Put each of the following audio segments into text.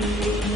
you.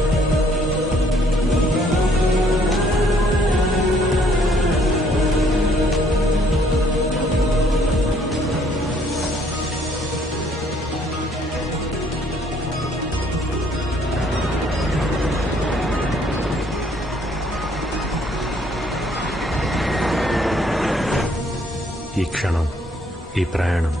ప్రయాణం.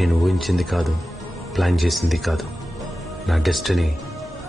నేను ఊహించింది కాదు ప్లాన్ చేసింది కాదు. నా డెస్టినీ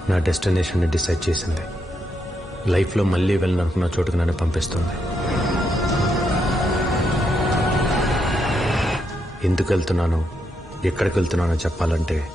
నా డెస్టినేషన్ని డిసైడ్ చేసింది. లైఫ్లో మళ్ళీ వెళ్ళాలనుకున్న చోటుకు నన్ను పంపిస్తుంది. ఎందుకు వెళ్తున్నానో ఎక్కడికి వెళ్తున్నానో చెప్పాలంటే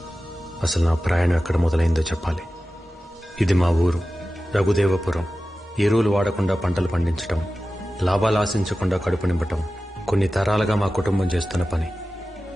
అసలు నా ప్రయాణం ఎక్కడ మొదలైందో చెప్పాలి. ఇది మా ఊరు రఘుదేవపురం. ఎరువులు వాడకుండా పంటలు పండించటం లాభాలు ఆశించకుండా కడుపు నింపటం. కొన్ని తరాలుగా మా కుటుంబం చేస్తున్న పని.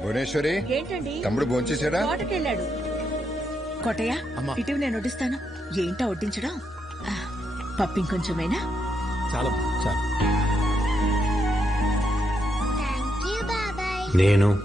భువనేశ్వరి ఏంటండి? తమ్ముడు భోంచేసాడా తోటకెళ్ళాడు. కొట్టయ్య ఇటీవి నేను వడ్డిస్తాను. ఏంటా వడ్డించడం? ఆ, పప్పు ఇంకొంచెమేనా? చాలా చాలా. థ్యాంక్ యూ బాబాయ్. నేను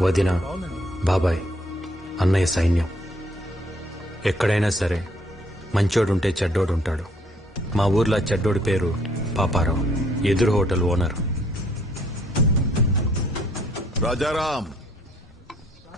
వదిన బాబాయ్ అన్నయ్య సైన్యం. ఎక్కడైనా సరే మంచోడుంటే చెడ్డోడు ఉంటాడు మా ఊర్లో ఆ చెడ్డోడి పేరు పాపారావు ఎదురు హోటల్ ఓనర్. రాజారాం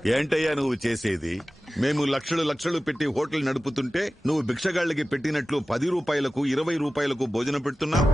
ఏంటయ్యా నువ్వు చేసేది? మేము లక్షలు లక్షలు పెట్టి హోటల్ నడుపుతుంటే నువ్వు భిక్షగాళ్ళకి పెట్టినట్లు పది రూపాయలకు ఇరవై రూపాయలకు భోజనం పెడుతున్నావు?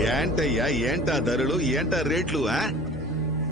ఏంటయ్యా ఏంటా ధరలు ఏంటా రేట్లు?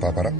పాపరా.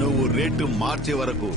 నువ్వు రేటు మార్చే వరకు.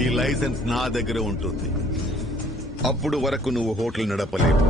ఈ లైసెన్స్ నా దగ్గర ఉంటుంది. అప్పుడు వరకు నువ్వు హోటల్ నడపలేవు.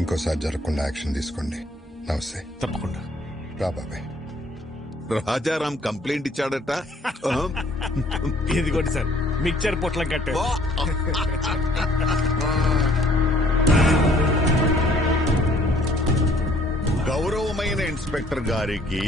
ఇంకోసారి జరగకుండా యాక్షన్ తీసుకోండి. నమస్తే. తప్పకుండా. రా బాబాయ్. రాజారాం కంప్లైంట్ ఇచ్చాడట? ఇదిగోండి సార్ మిక్చర్ పొట్లం కట్టే గౌరవమైన ఇన్స్పెక్టర్ గారికి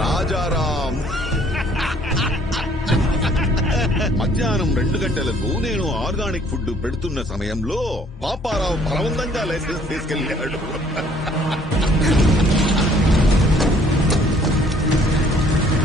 రాజారాం మధ్యాహ్నం రెండు గంటలకు నేను ఆర్గానిక్ ఫుడ్ పెడుతున్న సమయంలో పాపారావు బలవంతంగా లైసెన్స్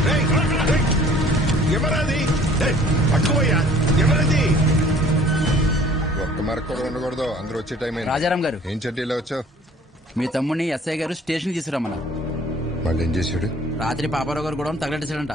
రేయ్, ఎవరది? పట్టుకోయ్యా ఎవరది? ఒక్క మరకు కూడా ఉండకూడదు అందరూ వచ్చే టైం అయింది. రాజారాం గారు. ఏం చెడ్డీలో వచ్చావు? మీ తమ్ముడిని ఎస్ఐ గారు స్టేషన్ ఏం చేశాడు? రాత్రి పాపారావు గారు కూడా తగలెట్టేశాడంట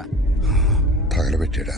తగలబెట్టాడా?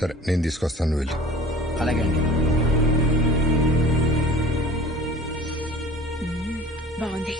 సరే నేను తీసుకొస్తాను వెళ్ళి. అలాగే అండి. బాగుంది.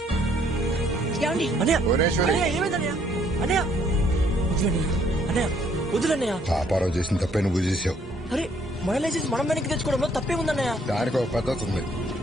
పాపారావు చేసిన తప్పే నువ్వు చేసావు. అరే మన లైసెన్స్ మనం వెనక్కి తెచ్చుకోవడంలో తప్పే ఉందన్నయ్య? దానికి ఒక పద్ధతి ఉంది.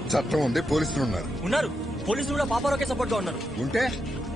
చట్టం ఉంది పోలీసులు ఉన్నారు. ఉన్నారు. పోలీసులు కూడా పాపారోకే సపోర్ట్గా ఉన్నారు. ఉంటే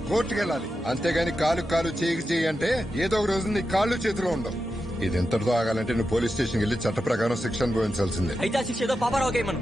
కోర్టుకు వెళ్ళాలి అంతేగాని కాలు కాలు చేయికి చేయి అంటే ఏదో ఒక రోజు నీ కాళ్ళు చేతిలో ఉండవు. ఇది ఎంతటితో ఆగాలంటే నువ్వు పోలీస్ స్టేషన్కి వెళ్ళి చట్ట ప్రకారం శిక్ష అనుభవించాల్సిందే. అయితే ఆ శిక్ష ఏదో పాపారావుకే మనం.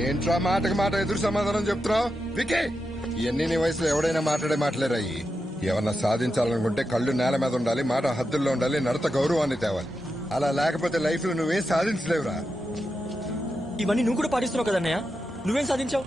ఏంట్రా మాటకి మాట ఎదురు సమాధానం చెప్తున్నావు? వికే ఇవన్నీ నీ వయసులో ఎవడైనా మాట్లాడే మాటలేరాయి ఏమన్నా సాధించాలనుకుంటే కళ్ళు నేల మీద ఉండాలి మాట హద్దుల్లో ఉండాలి నడత గౌరవాన్ని తేవాలి. అలా లేకపోతే లైఫ్లో నువ్వేం సాధించలేవురా? ఇవన్నీ నువ్వు కూడా పాటిస్తున్నావు కదన్నయ్య? నువ్వేం సాధించావు?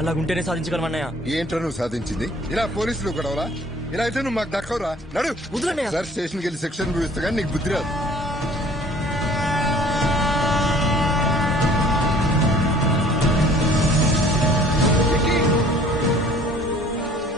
అలాగుంటేనే సాధించగలమన్నయ్య ఏంట్రా నువ్వు సాధించింది? ఇలా పోలీసులు గొడవలా? ఇలా అయితే నువ్వు మాకు దక్కవురా? నడు. వదిలేనయ్య. సార్ స్టేషన్కి వెళ్ళి శిక్షణ అనుభవిస్తా కానీ నీకు బుద్ధి రాదు.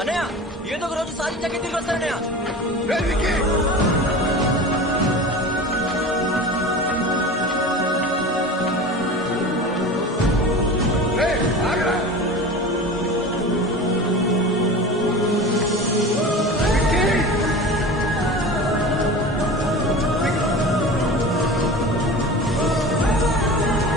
అన్నయ్య ఏదో ఒక రోజు సాధించాకే తిరిగి వస్తానన్నయ్య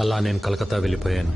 అలా నేను కలకత్తా వెళ్ళిపోయాను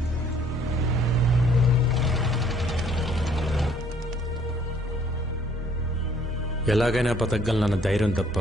ఎలాగైనా బతకగలనన్న ధైర్యం తప్ప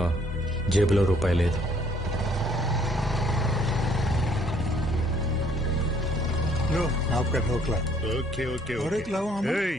జేబులో రూపాయి లేదు लो आपका ढोकला ओके ओके और ओके एक लाओ अमर। ए,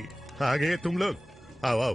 आ गए तुम लोग आओ आओ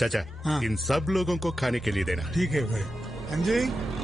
चाचा हाँ। इन सब लोगों को खाने के लिए देना ठीक है भाई अंजी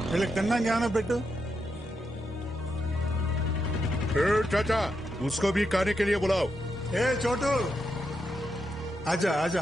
వీళ్ళకి తిన్నాక ఏమైనా పెట్టు ए, चाचा उसको भी खाने के लिए बुलाओ ఏ చోటు ఆజా ఆజా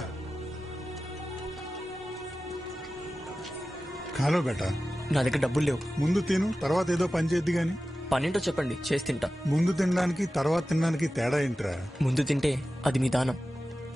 ఖాలో బేటా నా దగ్గర డబ్బులు లేవు ముందు తిను తర్వాత ఏదో పని చేద్ది గాని పన్నెంటో చెప్పండి చేసి తింటా ముందు తినడానికి తర్వాత తినడానికి తేడా ఏంట్రా ముందు తింటే అది మీ దానం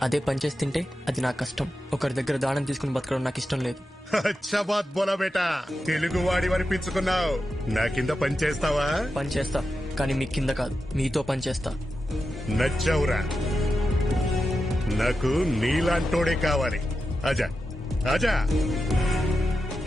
అదే పని చేసి తింటే అది నా కష్టం ఒకరి దగ్గర దానం తీసుకుని బతకడం నాకు ఇష్టం లేదు అచ్చా బాత్ బోలా బేటా తెలుగు వాడి అనిపించుకున్నావు నా కింద పని చేస్తావా పని చేస్తా కానీ మీ కింద కాదు. మీతో పని చేస్తా. నచ్చావురా. నాకు నీలాంటోడే కావాలి. ఆజా.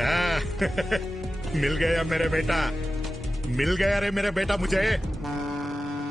ఆ, మిల్ గయా మేరే బేటా. మిల్ గయా రే మేరే బేటా ముజే.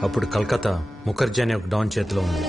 అప్పుడు కలకత్తా ముఖర్జీ అనే ఒక డాన్ చేతిలో ఉంది.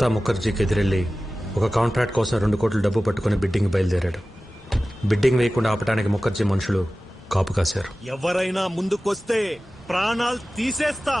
మమతా ముఖర్జీకి ఎదురెళ్ళి ఒక కాంట్రాక్ట్ కోసం రెండు కోట్లు డబ్బు పట్టుకుని బిడ్డింగ్ బయలుదేరాడు. బిడ్డింగ్ వేయకుండా ఆపడానికి ముఖర్జీ మనుషులు కాపు కాశారు. ఎవరైనా ముందుకొస్తే ప్రాణాలు తీసేస్తా.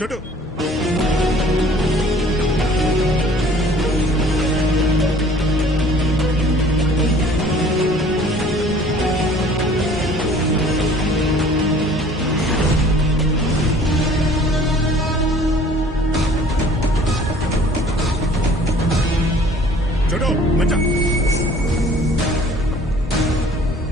చెడు.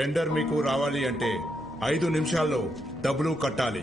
టెండర్ మీకు రావాలి అంటే ఐదు నిమిషాల్లో డబ్బులు కట్టాలి.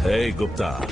హే గుప్తా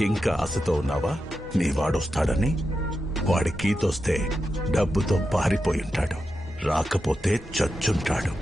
ఇంకా ఆశతో ఉన్నావా? నీ వాడొస్తాడని? వాడి కీతొస్తే డబ్బుతో పారిపోయి ఉంటాడు రాకపోతే చచ్చుంటాడు.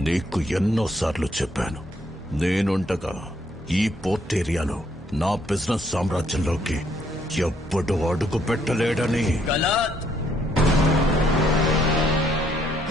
నీకు ఎన్నోసార్లు చెప్పాను. నేనుండగా ఈ పోర్ట్ ఏరియాలో నా బిజినెస్ సామ్రాజ్యంలోకి ఎవ్వడు అడుగు పెట్టలేడని.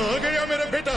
आ गया मेरा बेटा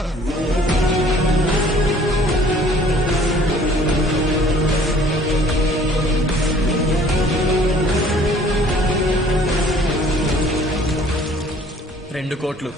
రెండు కోట్లు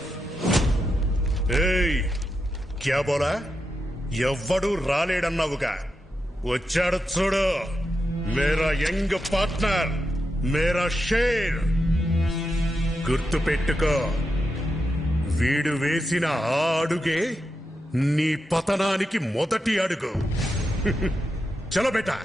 ఏయ్ క్యా బోలా ఎవ్వడు రాలేడన్నావుగా వచ్చాడు చూడు మేరా యంగ్ పార్ట్నర్ మేరా షేర్ గుర్తు పెట్టుకో వీడు వేసిన ఆ అడుగే నీ పతనానికి మొదటి అడుగు. చలో బేటా.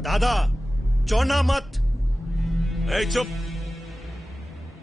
దాదా చోనా మత్.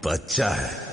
బచ్చా హై